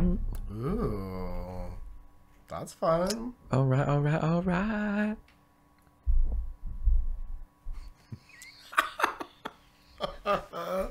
Ooh, that's fun. All right, all right, all right.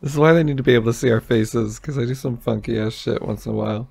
this is why they need to be able to see our faces because I do some funky ass shit once in a while.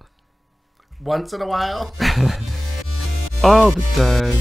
Once in a while. All the time.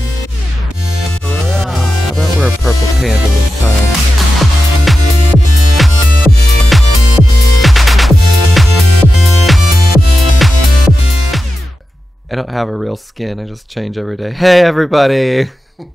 How about we're a purple panda this time? Don't have a real skin. I just change every day. Hey, everybody!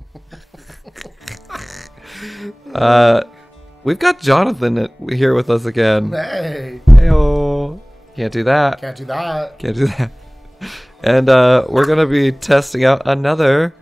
uh, we've got Jonathan here with us again. hey, Heyo. Can't do that. can't do that. Can't do that. And uh, we're gonna be testing out another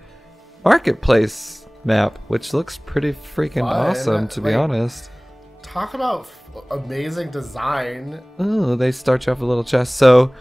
marketplace map, which looks pretty freaking Fun. awesome, to be honest. Talk about f- amazing design. Oh, they start you off with a little chest. So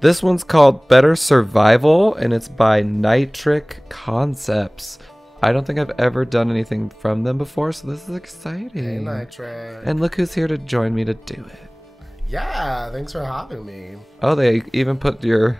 this one's called Better Survival, and it's by Nitric Concepts. I don't think I've ever done anything from them before, so this is exciting. Hey, Nitric. and look who's here to join me to do it. yeah, thanks for having me. Oh, they even put your.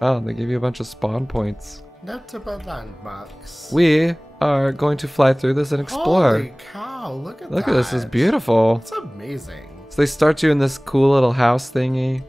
Oh, they give you a bunch of spawn points. Notable landmarks. We are going to fly through this and explore. Holy cow! Look at Look that. at this, it's beautiful. It's amazing. So they start you in this cool little house thingy,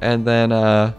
and then uh,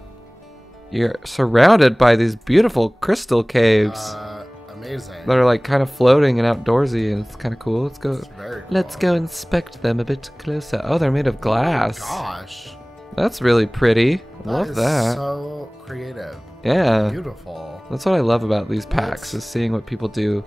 you're surrounded by these beautiful crystal caves Uh, amazing. that are like kind of floating and outdoorsy, and it's kind of cool. Let's go. Cool. Let's go inspect them a bit closer. Oh, they're made of glass. Gosh, That's really pretty. that Love is that. So creative, yeah. beautiful. That's what I love about these packs is seeing what people do.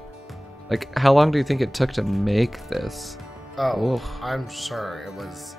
Like, how long do you think it took to make this? Oh, Oof. I'm sure it was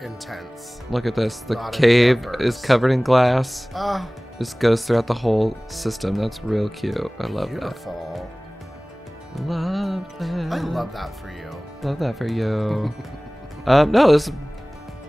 intense. Look at this. The cave is covered in glass. Ah, This goes throughout the whole system. That's real cute. I love beautiful. that. Love that. I love that for you. Love that for you. um, no, this is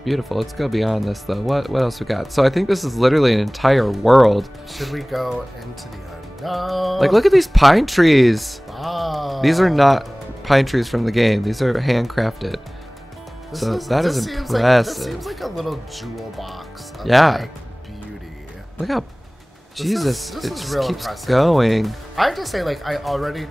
beautiful. Let's go beyond this though. What what else we got? So I think this is literally an entire world. Should we go into the unknown? Like, look at these pine trees. Wow. These are not pine trees from the game. These are handcrafted. This so that is seems Like, impressive. this seems like a little jewel box. Of Yeah. Like beauty. Look how This is- Jesus, this it is just real keeps impressive. going. I have to say, like, I already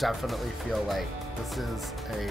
definitely feel like this is a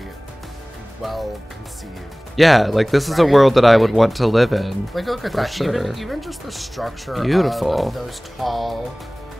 well conceived. Yeah, world, like this is a world that I would want to live in. Like, look at that. sure. Even even just the structure. Beautiful. Of, those tall.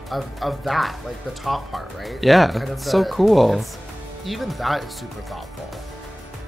Of, of that, like the top part, right? Yeah, Kind of it's so cool. it's- Even that is super thoughtful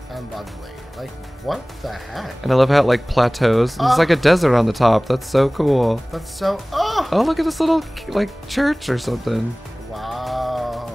and lovely. Like, what the heck? And I love how it like plateaus. There's Ah. like a desert on the top. That's so cool. That's so. Oh! Oh, look at this little like church or something. Wow.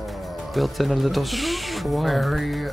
Built in a little. Very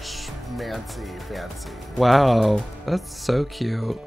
schmancy, fancy. Wow, that's so cute.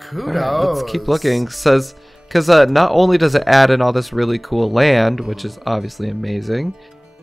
Kudos. Right, let's keep looking. Says because uh, not only does it add in all this really cool land, which is obviously amazing,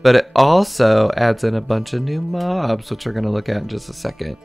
but it also adds in a bunch of new mobs, which we're gonna look at in just a second.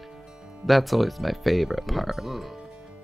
That's always my favorite part. Mm.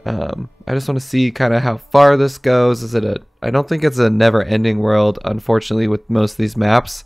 Um, I just want to see kind of how far this goes. Is it a? I don't think it's a never-ending world. Unfortunately, with most of these maps,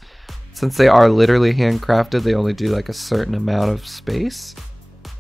since they are literally handcrafted, they only do like a certain amount of space.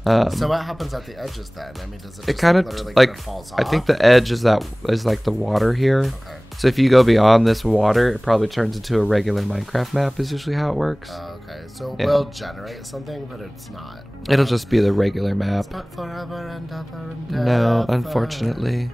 Um, So what happens at the edges then? I mean, does it? it Just kind of like falls I think the edge is that is like the water here. Okay. So if you go beyond this water, it probably turns into a regular Minecraft map. Is usually how it works. Uh, okay. So Yeah. we'll generate something, but it's not. It'll just be the regular map. Not forever and ever and No, unfortunately.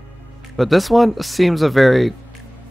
But this one seems a very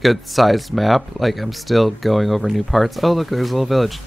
good sized map. Like I'm still going over new parts. Oh look, there's a little village.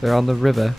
They're on the river.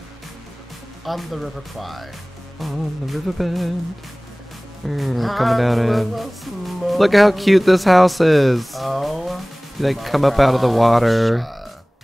On the River Kwai. On the riverbend. Mm, Ah, coming down in. Look how cute this house is. Oh. You like come up out of the water.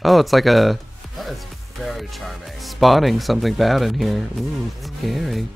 Oh, it's like a That is very charming. spawning something bad in here. Ooh, scary.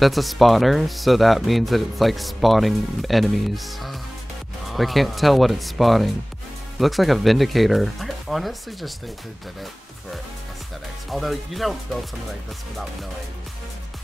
That's a spawner, so that means that it's like spawning enemies. But I can't tell what it's spawning. It looks like a vindicator. I honestly just think they did it for aesthetics. Although you don't build something like this without knowing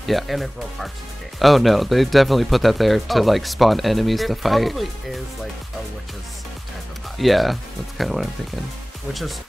Yeah. integral parts of the game. Oh no, they definitely put that there to Oh. like spawn enemies it to fight. probably is like a witch's type of hut. Yeah, that's kind of what I'm thinking. Which is,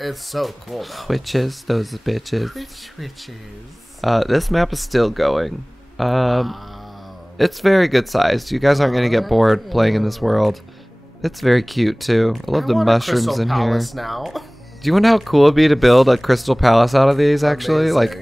it's so cool though. Witches, those bitches. Witch witches. Uh, this map is still going. Um, Wow. it's very good sized. You guys aren't gonna get bored playing in this world. It's very cute too. I love I the mushrooms in Palace here. now. Do you want to know how cool it'd be to build a crystal palace out of these? Actually, like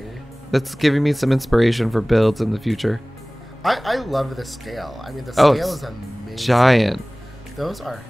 that's giving me some inspiration for builds in the future. I, I love the scale. I mean, the Oh, scale it's is amazing. Giant. Those are.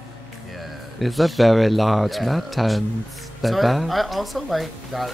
Yeah. It's a very large Yeah. mountains. So I, I also like that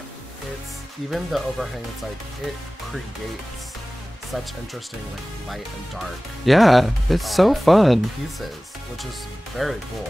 it's even the overhang. It's like it creates such interesting like light and dark Yeah, it's so Uh, fun. pieces, which is very cool.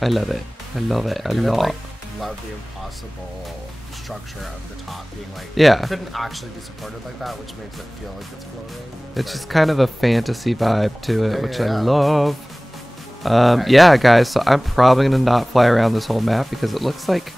I love it. I love it a kind of lot. like love the impossible structure of the top being like Yeah. it couldn't actually be supported like that, which makes it feel like it's floating. It's just kind of a fantasy vibe to it, Yeah, which yeah, I yeah. love. Um, Okay. yeah, guys. So I'm probably gonna not fly around this whole map because it looks like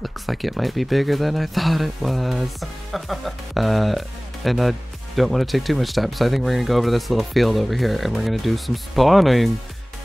looks like it might be bigger than I thought it was. uh, and I don't want to take too much time, so I think we're gonna go over to this little field over here, and we're gonna do some spawning.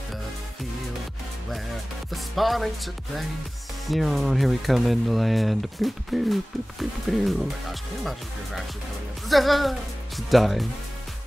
the field where the spawning took place. You here we come into land. Boop, boop, boop, boop, boop, Oh my gosh, can you imagine if you're actually coming in? Just dying.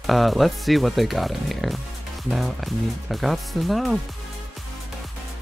Uh, let's see what they got in here. Now I need. I got to know.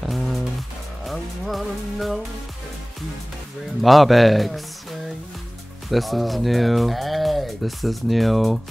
Um. I wanna know really Mob eggs. This is Oh, new. eggs. This is new.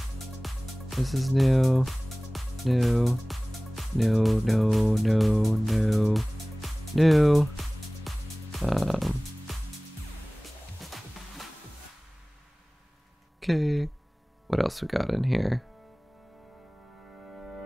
This is new. New. New, no, no, no. New. Um. Okay. What else we got in here?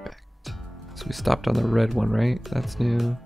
Perfect. So we stopped on the red one, right? That's new.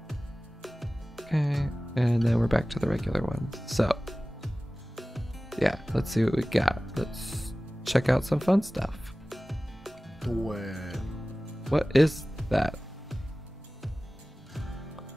Okay. And then we're back to the regular one. So. Yeah, let's see what we got. Let's check out some fun stuff. What is that?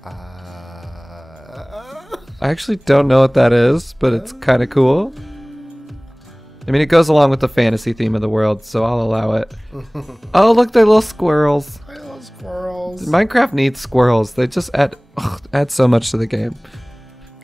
Uh, I actually don't know what that is, but it's oh. kind of cool. I mean, it goes along with the fantasy theme of the world, so I'll allow it. oh, look, they're little squirrels. I love squirrels. Minecraft needs squirrels. They just add ugh, add so much to the game.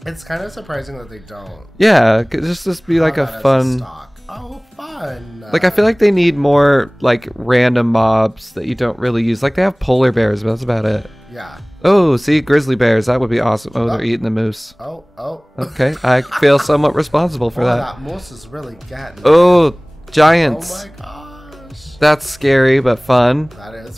It's kind of surprising that they don't. Yeah, could just just be like a fun. stock. Oh, fun. Like I feel like they need more like random mobs that you don't really use. Like they have polar bears, but that's about it. Yeah. Oh, see, grizzly bears. That would be awesome. Oh, Oh. they're eating the moose. Oh, oh. Okay, I feel somewhat responsible for oh, that. that moose is really getting. Oh, Oh giants. my gosh. That's scary but fun. That is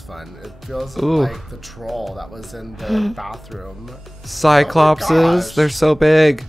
fun. It feels Ooh. like the troll that was in the bathroom. Cyclopses, oh, gosh. they're so big.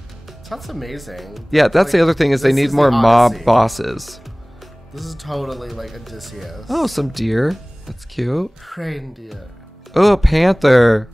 That's amazing. Yeah, that's the other thing is they need is more mob bosses. This is totally like Odysseus. Oh, some deer. That's cute. reindeer. Oh, a panther.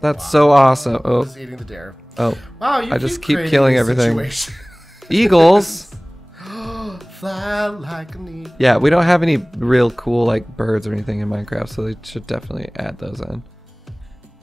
That's so awesome. Oh, Who's eating the deer? oh, Wow, you I just keep killing everything. eagles. Fly like an eagle. Yeah, we don't have any real cool like birds or anything in Minecraft, so they should definitely add those in.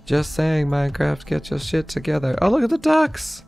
Just saying, Minecraft, get your shit together. Oh, look at the ducks.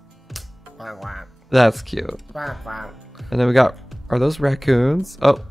Quack, That's cute. quack. And then we got, are those raccoons? Oh,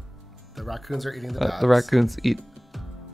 The raccoons are eating the uh, ducks. the raccoons eat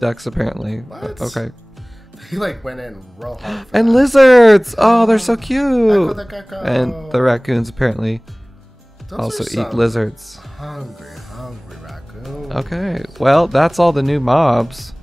ducks apparently. What? Okay. He like went in real hard. And that. lizards. Oh, they're so cute. And the raccoons apparently Those also eat lizards. Hungry, hungry raccoon. Okay. Well, that's all the new mobs.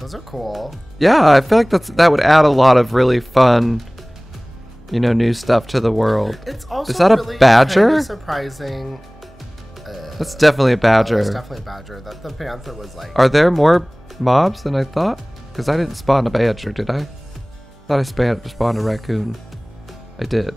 Those are cool. Yeah, I feel like that's that would add a lot of really fun, you know, new stuff to the world. It's also Is that a really badger? kinda surprising. That's definitely a oh, that's badger. definitely a badger. That the panther was like. Are there more mobs than I thought? Because I didn't spawn a badger, did I? thought I spawned a raccoon. I did.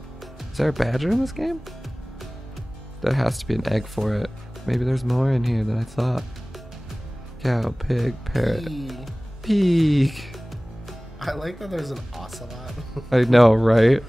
Is there a badger in this game? There has to be an egg for it. Maybe there's more in here than I thought. Cow, pig, parrot, "Ee." pig. I like that there's an ocelot. I know, right?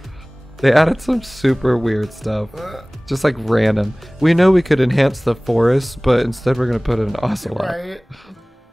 They added some super weird stuff. Just like random. We know we could enhance the forest, but instead we're gonna put an ocelot. right?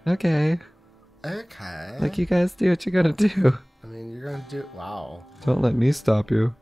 Okay. Okay. Like you guys do what you're gonna do. I mean, you're gonna do. Wow. Don't let me stop you.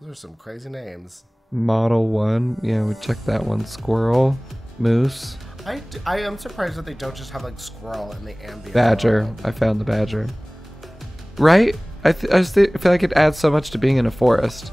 Those are some crazy names. Model one. Yeah, we checked that one. Squirrel, moose, I, d- I am surprised that they don't just have like squirrel in the ambient. badger. world. I found the badger. Right? I, th- I just thi- feel like it adds so much to being in a forest.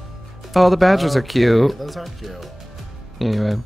Oh, the badgers are cute. Those are cute. Anyway,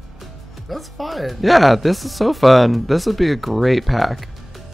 That's fun. Yeah, this is so fun. This would be a great pack.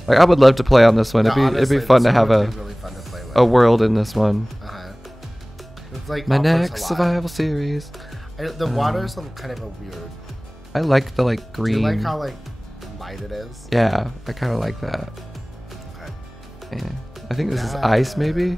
Like I would love to play on this one. No, it'd be honestly, it'd be fun to have a really fun to a world in this one. Uh-huh. It's like My next survival series. I, the water's a kind of a weird. I like the like Do green. you like how like light it is? yeah, I kind of like that. Okay. Yeah. I think this is ice, maybe.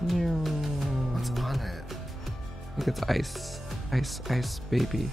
What's on it? I think it's ice, ice, ice, baby.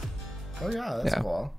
Oh yeah, that's Yeah. cool.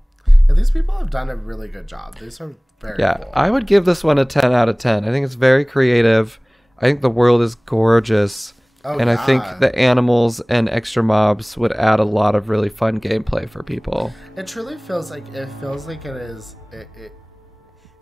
Yeah, these people have done a really good job. These are very Yeah, cool. I would give this one a 10 out of 10. I think it's very creative. I think the world is gorgeous. Oh, and I think the animals and extra mobs would add a lot of really fun gameplay for people. It truly feels like it feels like it is it it,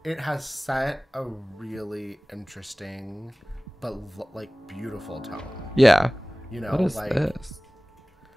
it has set a really interesting but like beautiful tone. Yeah. You know, What is like this?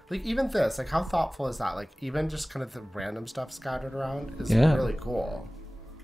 like even this, like how thoughtful is that? Like even just kind of the random stuff scattered around is Yeah. really cool.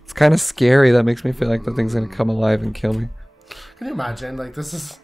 It's kind of scary. That makes me feel like the thing's going to come alive and kill me. Can you imagine? Like this is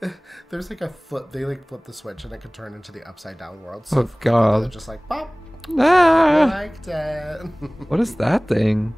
there's like a flip they like flip the switch and it could turn into the upside down world. So Oh, God. They're just like pop. I Ah! liked it. What is that thing?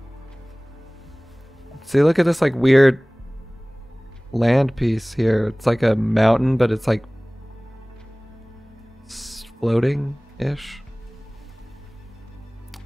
See, look at this like weird land piece here. It's like a mountain, but it's like floating ish.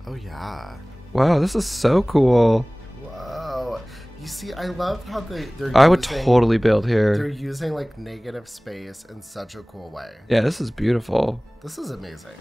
oh yeah. Wow, this is so cool. Whoa. You see, I love how they they're I would using- totally build here. they're using like negative space in such a cool way. Yeah, this is beautiful. This is amazing.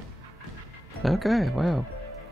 Okay, wow.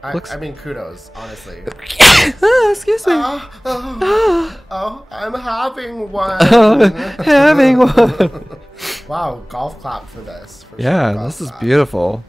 I, Looks- I mean, kudos, honestly. ah, excuse me. oh, oh, oh, I'm having one. Having one. wow, golf clap for this. for Yeah, golf this is beautiful.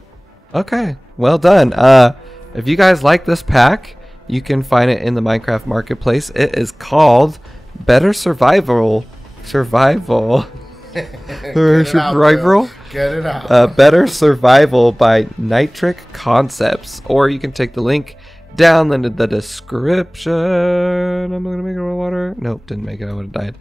Okay, well done. Uh, if you guys like this pack, you can find it in the Minecraft Marketplace. It is called Better Survival. Survival. Survival. Get it out. Uh, Better Survival by Nitric Concepts. Or you can take the link down in the description. I'm gonna make it with water. Nope, didn't make it. I would have died.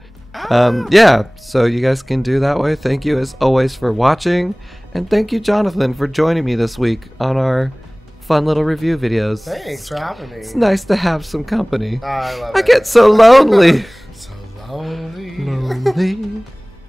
Um, yeah, so you guys can do that way. Thank you as always for watching, and thank you, Jonathan, for joining me this week on our fun little review videos. Thanks for having me. It's nice to have some company. I love I it. get so lonely. so lonely. lonely.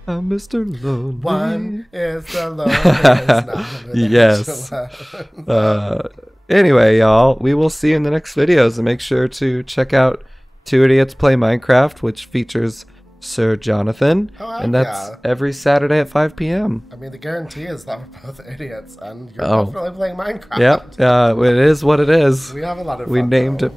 I'm Mr. Lonely. One is the loneliest. Yes. Uh, anyway, y'all, we will see you in the next videos, and make sure to check out Two Idiots Play Minecraft, which features Sir Jonathan, Oh, and that's yeah. every Saturday at 5 p.m. I mean, the guarantee is that we're both idiots, and you're Oh. definitely playing Minecraft. Yep, uh, it is what it is. We have a lot of We fun, named though. it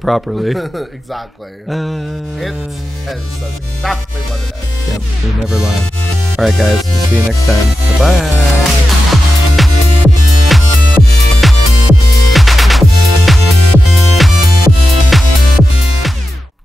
properly. exactly. Uh, it is. That's exactly what it is. Yep, we never lie. All right, guys, we'll see you next time. Bye.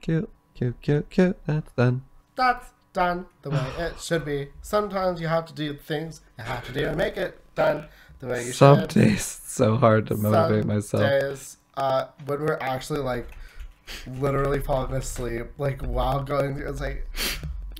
Cute, cute, cute, cute. That's done. That's done the way it should be. Sometimes you have to do things you have to do and make it done the way you Some should. days it's so hard to motivate Some myself. days, uh, when we're actually like literally falling asleep, like while going, through, it's like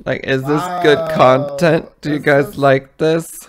Like, is this good content? Do you guys like this?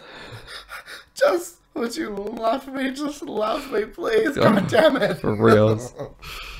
just would you love me? Just love me, please. Oh, God damn it. for reals.